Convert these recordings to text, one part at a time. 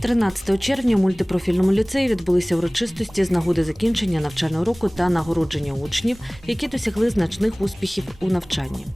13 червня у мультипрофільному ліцеї відбулися урочистості з нагоди закінчення навчального року та нагородження учнів, які досягли значних успіхів у навчанні.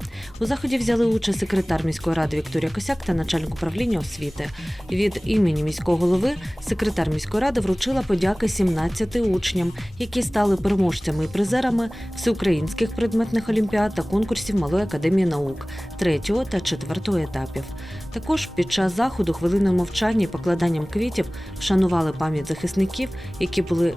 У заході взяли участь секретар міської ради Вікторія Косяк та начальник управління освіти. Від імені міського голови секретар міської ради вручила подяки 17 учням, які стали переможцями і призерами всеукраїнських предметних олімпіад та конкурсів Малої академії наук третього та четвертого етапів. Також під час заходу хвилиною мовчання і покладанням квітів вшанували пам'ять захисників, які були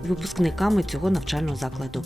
випускниками цього навчального закладу.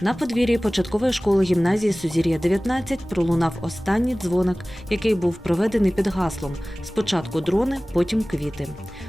На подвір'ї початкової школи гімназії Сузір'я 19 пролунав останній дзвоник, який був проведений під гаслом спочатку дрони, потім квіти.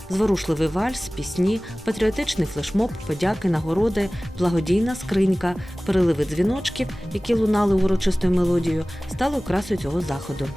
Зворушливий вальс, пісні, патріотичний флешмоб, подяки, нагороди, благодійна скринька, переливи дзвіночків, які лунали урочистою мелодією, стали окрасою цього заходу.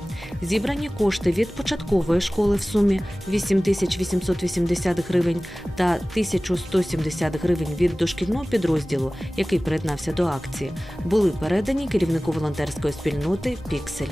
Зібрані кошти від початкової школи в сумі 8880 гривень та 1170 гривень від дошкільного підрозділу, який приєднався до акції, були передані керівнику волонтерської спільноти Піксель.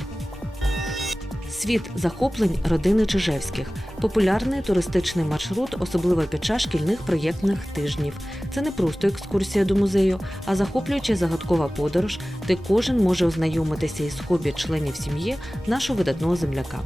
Світ захоплень родини Чижевських популярний туристичний маршрут, особливо під час шкільних проєктних тижнів. Це не просто екскурсія до музею, а захоплююча загадкова подорож, де кожен може ознайомитися із хобі членів сім'ї нашого видатного земляка.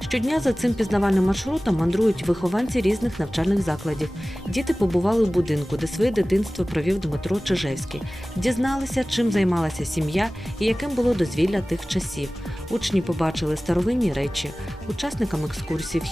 Щодня за цим пізнавальним маршрутом мандрують вихованці різних навчальних закладів. Діти побували в будинку, де своє дитинство провів Дмитро Чижевський, дізналися, чим займалася сім'я і яким було дозвілля тих часів. Учні побачили старовинні речі. Учасникам екскурсії в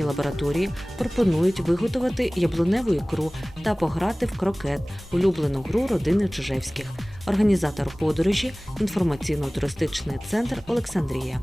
хімічній лабораторії пропонують виготовити яблуневу ікру та пограти в крокет, улюблену гру родини Чижевських. Організатор подорожі інформаційно-туристичний центр Олександрія.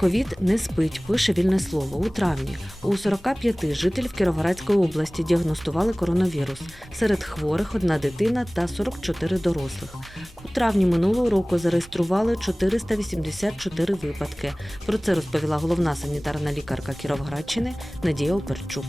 Ковід не спить, пише вільне слово. У травні у 45 жителів Кіровоградської області діагностували коронавірус. Серед хворих одна дитина та 44 дорослих. У травні минулого року зареєстрували 484 випадки. Про це розповіла головна санітарна лікарка Кіровоградщини Надія Оперчук.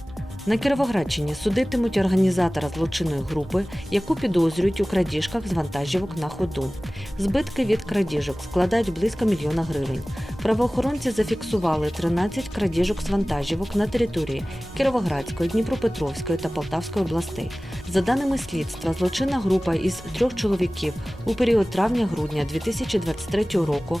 На Кіровоградщині судитимуть організатора злочинної групи, яку підозрюють у крадіжках з вантажівок на ходу. Збитки від крадіжок складають близько мільйона гривень. Правоохоронці зафіксували 13 крадіжок з вантажівок на території Кіровоградської, Дніпропетровської та Полтавської областей. За даними слідства, злочинна група із трьох чоловіків у період травня-грудня 2023 року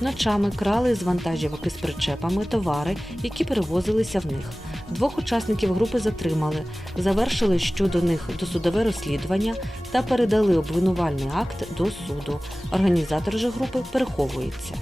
ночами крали з вантажівок із причепами товари, які перевозилися в них. Двох учасників групи затримали, завершили щодо них досудове розслідування та передали обвинувальний акт до суду. Організатор же групи переховується.